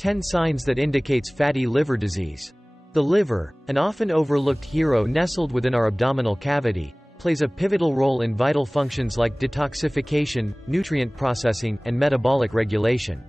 10 signs that indicates fatty liver disease. The liver, an often overlooked hero nestled within our abdominal cavity, plays a pivotal role in vital functions like detoxification, nutrient processing, and metabolic regulation.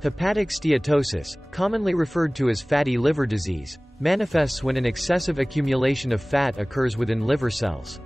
Hepatic steatosis, commonly referred to as fatty liver disease, manifests when an excessive accumulation of fat occurs within liver cells.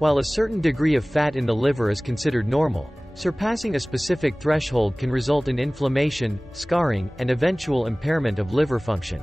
While a certain degree of fat in the liver is considered normal, surpassing a specific threshold can result in inflammation, scarring, and eventual impairment of liver function.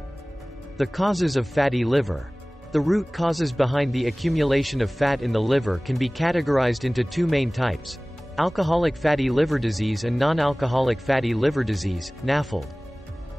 The causes of fatty liver. The root causes behind the accumulation of fat in the liver can be categorized into two main types. Alcoholic fatty liver disease and non-alcoholic fatty liver disease, NAFLD.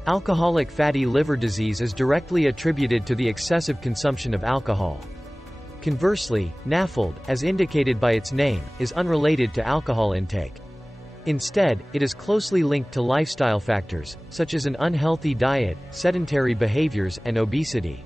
Alcoholic fatty liver disease is directly attributed to the excessive consumption of alcohol. Conversely, NAFLD, as indicated by its name, is unrelated to alcohol intake. Instead, it is closely linked to lifestyle factors, such as an unhealthy diet, sedentary behaviors, and obesity.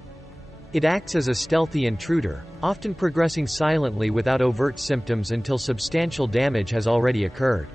It acts as a stealthy intruder, often progressing silently without overt symptoms until substantial damage has already occurred.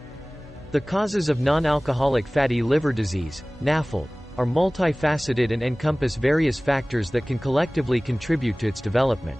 The causes of non-alcoholic fatty liver disease, NAFLD, are multifaceted and encompass various factors that can collectively contribute to its development.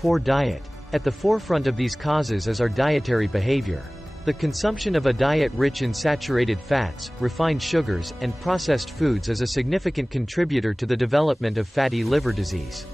Poor diet. At the forefront of these causes is our dietary behavior. The consumption of a diet rich in saturated fats, refined sugars, and processed foods is a significant contributor to the development of fatty liver disease.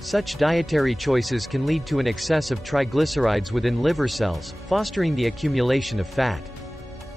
Such dietary choices can lead to an excess of triglycerides within liver cells, fostering the accumulation of fat.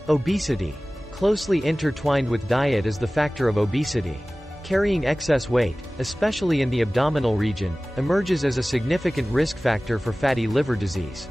Obesity. Closely intertwined with diet is the factor of obesity. Carrying excess weight, especially in the abdominal region, emerges as a significant risk factor for fatty liver disease.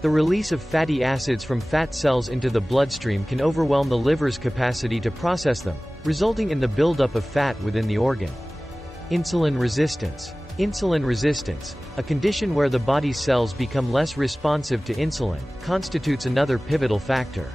The release of fatty acids from fat cells into the bloodstream can overwhelm the liver's capacity to process them, resulting in the buildup of fat within the organ. Insulin resistance. Insulin resistance, a condition where the body's cells become less responsive to insulin, constitutes another pivotal factor.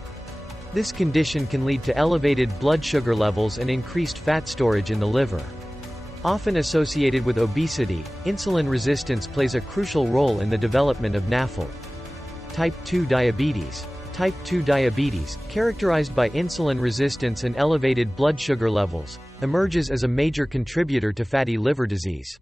This condition can lead to elevated blood sugar levels and increased fat storage in the liver. Often associated with obesity, insulin resistance plays a crucial role in the development of NAFLD. Type 2 diabetes. Type 2 diabetes, characterized by insulin resistance and elevated blood sugar levels, emerges as a major contributor to fatty liver disease.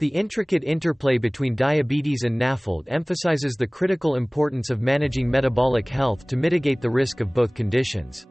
The intricate interplay between diabetes and NAFLD emphasizes the critical importance of managing metabolic health to mitigate the risk of both conditions.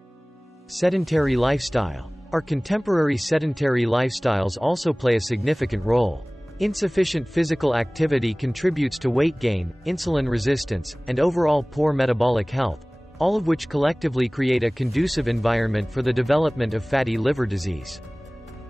Sedentary lifestyle. Our contemporary sedentary lifestyles also play a significant role. Insufficient physical activity contributes to weight gain, insulin resistance, and overall poor metabolic health, all of which collectively create a conducive environment for the development of fatty liver disease.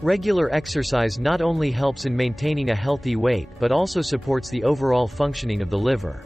Regular exercise not only helps in maintaining a healthy weight but also supports the overall functioning of the liver.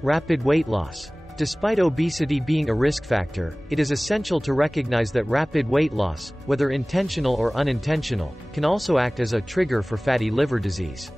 Rapid weight loss. Despite obesity being a risk factor, it is essential to recognize that rapid weight loss, whether intentional or unintentional, can also act as a trigger for fatty liver disease.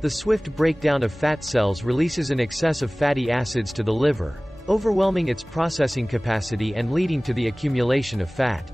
The swift breakdown of fat cells releases an excess of fatty acids to the liver, overwhelming its processing capacity and leading to the accumulation of fat.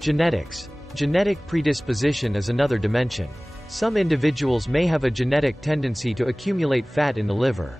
Genetics. Genetic predisposition is another dimension. Some individuals may have a genetic tendency to accumulate fat in the liver.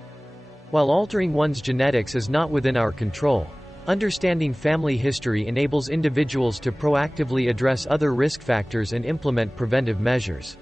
While altering one's genetics is not within our control, understanding family history enables individuals to proactively address other risk factors and implement preventive measures.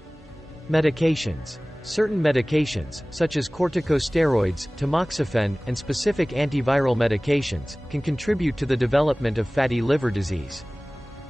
Medications. Certain medications, such as corticosteroids, tamoxifen, and specific antiviral medications, can contribute to the development of fatty liver disease.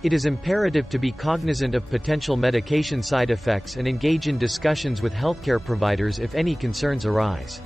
It is imperative to be cognizant of potential medication side effects and engage in discussions with healthcare providers if any concerns arise.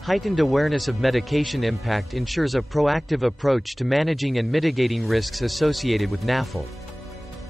Heightened awareness of medication impact ensures a proactive approach to managing and mitigating risks associated with NAFLD.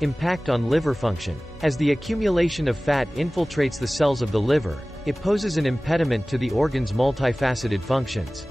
Impact on liver function. As the accumulation of fat infiltrates the cells of the liver, it poses an impediment to the organ's multifaceted functions.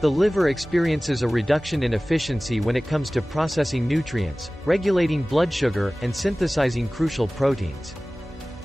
The liver experiences a reduction in efficiency when it comes to processing nutrients, regulating blood sugar, and synthesizing crucial proteins.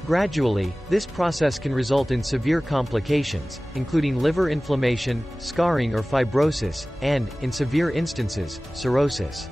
Gradually, this process can result in severe complications, including liver inflammation, scarring or fibrosis, and, in severe instances, cirrhosis.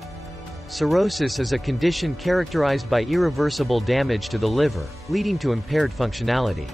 Cirrhosis is a condition characterized by irreversible damage to the liver, leading to impaired functionality.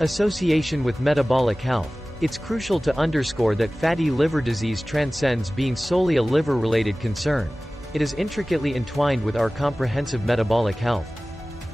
Association with metabolic health. It's crucial to underscore that fatty liver disease transcends being solely a liver-related concern. it is intricately entwined with our comprehensive metabolic health.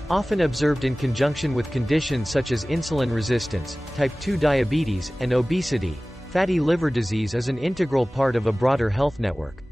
Often observed in conjunction with conditions such as insulin resistance, type 2 diabetes, and obesity, fatty liver disease is an integral part of a broader health network.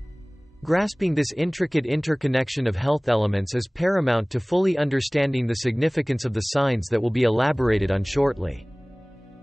Grasping this intricate interconnection of health elements is paramount to fully understanding the significance of the signs that will be elaborated on shortly.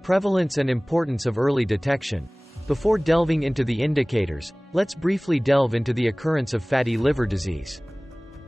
Prevalence and importance of early detection. Before delving into the indicators, let's briefly delve into the occurrence of fatty liver disease.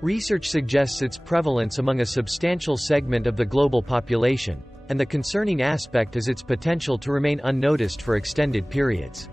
Research suggests its prevalence among a substantial segment of the global population, and the concerning aspect is its potential to remain unnoticed for extended periods.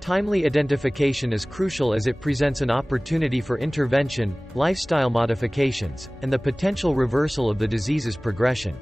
Timely identification is crucial as it presents an opportunity for intervention, lifestyle modifications, and the potential reversal of the disease's progression.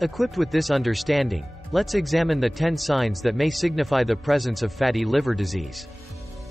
Equipped with this understanding, let's examine the 10 signs that may signify the presence of fatty liver disease.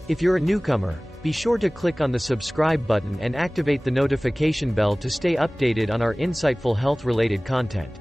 If you're a newcomer, be sure to click on the subscribe button and activate the notification bell to stay updated on our insightful health-related content.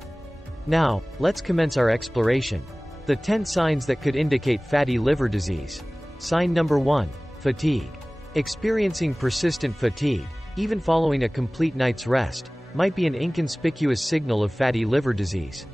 Now, let's commence our exploration. The 10 signs that could indicate fatty liver disease. Sign number 1. Fatigue. Experiencing persistent fatigue, even following a complete night's rest, might be an inconspicuous signal of fatty liver disease.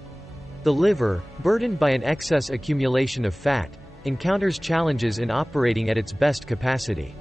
The liver, burdened by an excess accumulation of fat, encounters challenges in operating at its best capacity.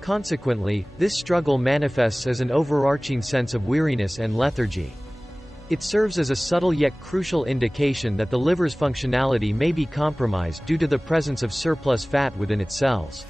Consequently, this struggle manifests as an overarching sense of weariness and lethargy. It serves as a subtle yet crucial indication that the liver's functionality may be compromised due to the presence of surplus fat within its cells.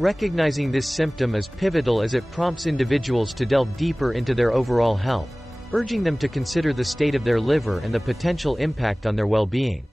Recognizing this symptom is pivotal as it prompts individuals to delve deeper into their overall health, urging them to consider the state of their liver and the potential impact on their well-being.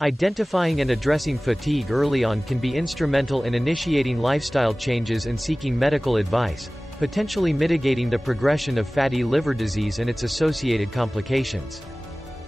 Identifying and addressing fatigue early on can be instrumental in initiating lifestyle changes and seeking medical advice, potentially mitigating the progression of fatty liver disease and its associated complications.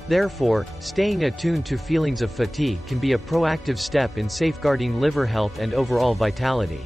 Therefore, staying attuned to feelings of fatigue can be a proactive step in safeguarding liver health and overall vitality.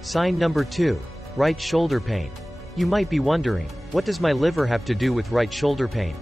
Sign number 2. Right shoulder pain. You might be wondering, what does my liver have to do with right shoulder pain?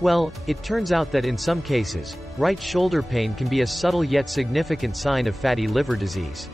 Well, it turns out that in some cases, right shoulder pain can be a subtle yet significant sign of fatty liver disease.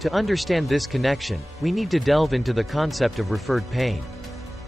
To understand this connection, we need to delve into the concept of referred pain.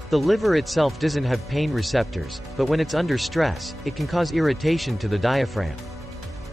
The liver itself doesn't have pain receptors, but when it's under stress, it can cause irritation to the diaphragm.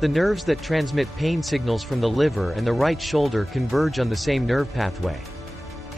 The nerves that transmit pain signals from the liver and the right shoulder converge on the same nerve pathway.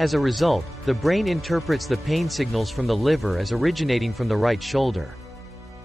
As a result, the brain interprets the pain signals from the liver as originating from the right shoulder.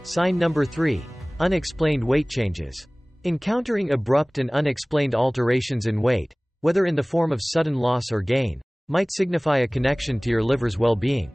Sign number 3. Unexplained weight changes. Encountering abrupt and unexplained alterations in weight, whether in the form of sudden loss or gain, might signify a connection to your liver's well-being.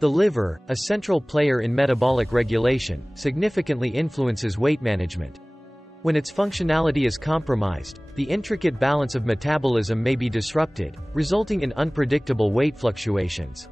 The liver, a central player in metabolic regulation, significantly influences weight management. When its functionality is compromised, the intricate balance of metabolism may be disrupted, resulting in unpredictable weight fluctuations.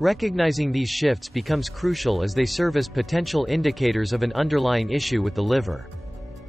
Recognizing these shifts becomes crucial as they serve as potential indicators of an underlying issue with the liver.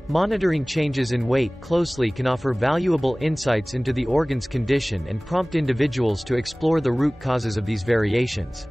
Monitoring changes in weight closely can offer valuable insights into the organ's condition and prompt individuals to explore the root causes of these variations.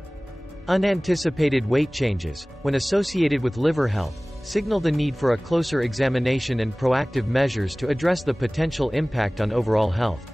Unanticipated weight changes, when associated with liver health, signal the need for a closer examination and proactive measures to address the potential impact on overall health.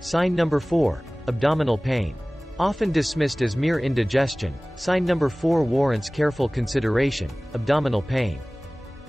Sign number 4. Abdominal pain. Often dismissed as mere indigestion, sign number 4 warrants careful consideration, abdominal pain.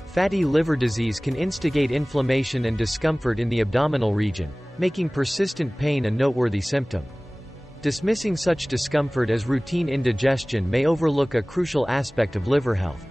Fatty liver disease can instigate inflammation and discomfort in the abdominal region, making persistent pain a noteworthy symptom. Dismissing such discomfort as routine indigestion may overlook a crucial aspect of liver health.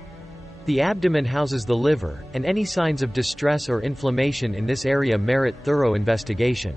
The abdomen houses the liver, and any signs of distress or inflammation in this area merit thorough investigation.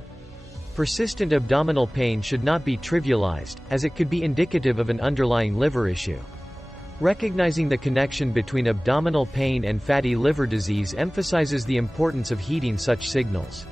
Persistent abdominal pain should not be trivialized, as it could be indicative of an underlying liver issue. Recognizing the connection between abdominal pain and fatty liver disease emphasizes the importance of heeding such signals.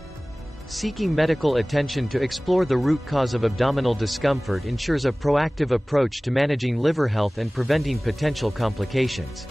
Seeking medical attention to explore the root cause of abdominal discomfort ensures a proactive approach to managing liver health and preventing potential complications.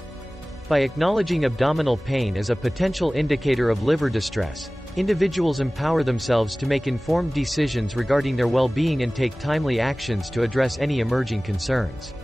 By acknowledging abdominal pain as a potential indicator of liver distress, individuals empower themselves to make informed decisions regarding their well-being and take timely actions to address any emerging concerns.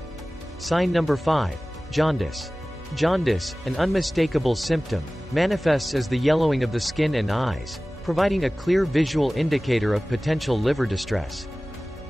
Sign number 5. Jaundice. Jaundice, an unmistakable symptom, manifests as the yellowing of the skin and eyes, providing a clear visual indicator of potential liver distress.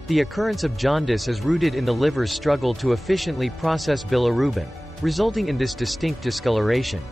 The occurrence of jaundice is rooted in the liver's struggle to efficiently process bilirubin, resulting in this distinct discoloration.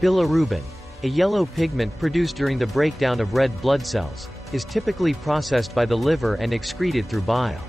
Bilirubin, a yellow pigment produced during the breakdown of red blood cells, is typically processed by the liver and excreted through bile.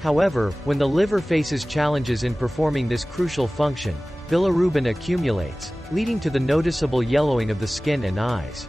However, when the liver faces challenges in performing this crucial function, bilirubin accumulates, leading to the noticeable yellowing of the skin and eyes.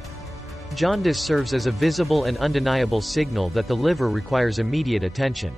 Jaundice serves as a visible and undeniable signal that the liver requires immediate attention.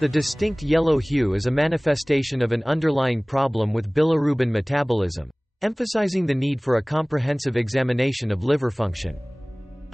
The distinct yellow hue is a manifestation of an underlying problem with bilirubin metabolism, emphasizing the need for a comprehensive examination of liver function.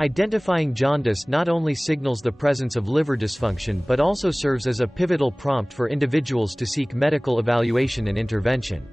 Identifying jaundice not only signals the presence of liver dysfunction but also serves as a pivotal prompt for individuals to seek medical evaluation and intervention.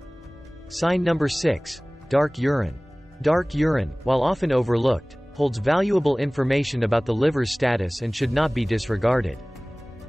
Sign number 6. Dark urine. Dark urine, while often overlooked, holds valuable information about the liver's status and should not be disregarded.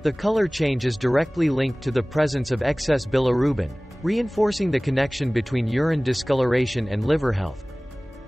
The color change is directly linked to the presence of excess bilirubin, reinforcing the connection between urine discoloration and liver health.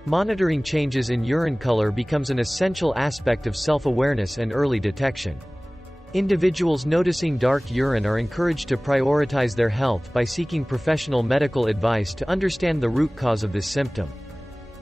Monitoring changes in urine color becomes an essential aspect of self-awareness and early detection. Individuals noticing dark urine are encouraged to prioritize their health by seeking professional medical advice to understand the root cause of this symptom.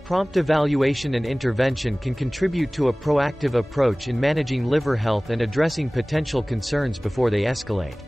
Prompt evaluation and intervention can contribute to a proactive approach in managing liver health and addressing potential concerns before they escalate.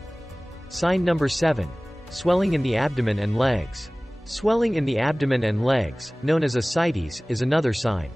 Sign number 7. Swelling in the abdomen and legs. Swelling in the abdomen and legs, known as ascites, is another sign.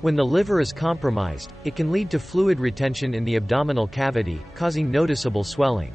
When the liver is compromised, it can lead to fluid retention in the abdominal cavity, causing noticeable swelling.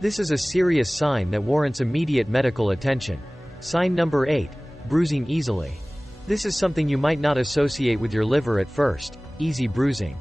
This is a serious sign that warrants immediate medical attention. Sign number 8. Bruising easily. This is something you might not associate with your liver at first, easy bruising.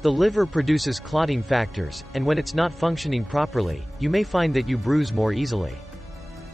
The liver produces clotting factors, and when it's not functioning properly, you may find that you bruise more easily.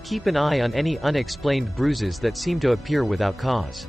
Keep an eye on any unexplained bruises that seem to appear without cause.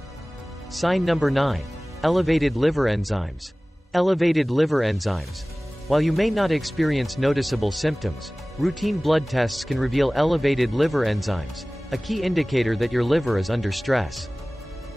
Sign number 9. Elevated liver enzymes. Elevated liver enzymes. While you may not experience noticeable symptoms, routine blood tests can reveal elevated liver enzymes, a key indicator that your liver is under stress.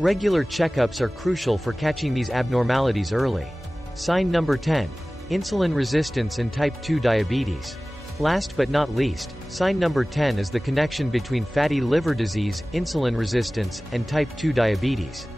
Regular checkups are crucial for catching these abnormalities early. Sign number 10. Insulin resistance and type 2 diabetes. Last but not least, sign number 10 is the connection between fatty liver disease, insulin resistance, and type 2 diabetes.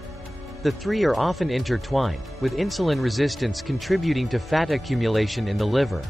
The three are often intertwined, with insulin resistance contributing to fat accumulation in the liver.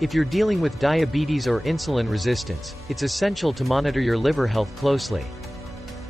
If you're dealing with diabetes or insulin resistance, it's essential to monitor your liver health closely.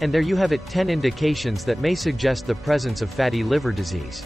And there you have it 10 indications that may suggest the presence of fatty liver disease.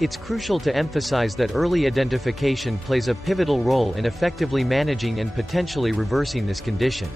It's crucial to emphasize that early identification plays a pivotal role in effectively managing and potentially reversing this condition.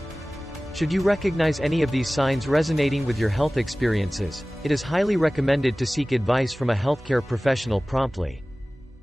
Should you recognize any of these signs resonating with your health experiences, it is highly recommended to seek advice from a healthcare professional promptly.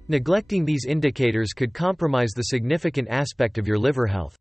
Neglecting these indicators could compromise the significant aspect of your liver health.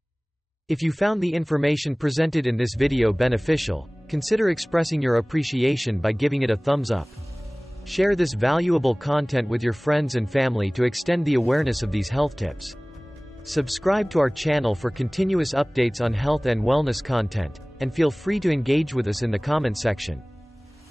If you found the information presented in this video beneficial, consider expressing your appreciation by giving it a thumbs up. Share this valuable content with your friends and family to extend the awareness of these health tips. Subscribe to our channel for continuous updates on health and wellness content, and feel free to engage with us in the comment section.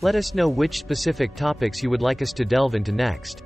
Let us know which specific topics you would like us to delve into next.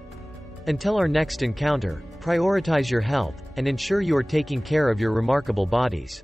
Until our next encounter, prioritize your health, and ensure you are taking care of your remarkable bodies.